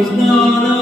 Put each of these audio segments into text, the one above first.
is not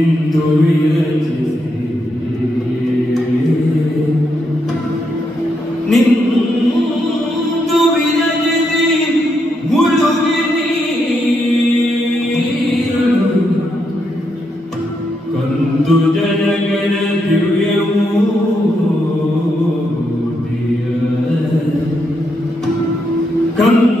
ಕಂದು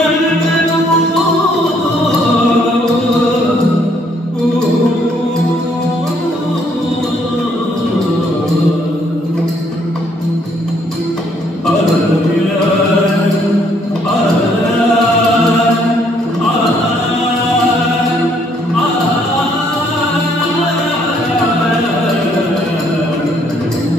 Run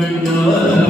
Hallelujah.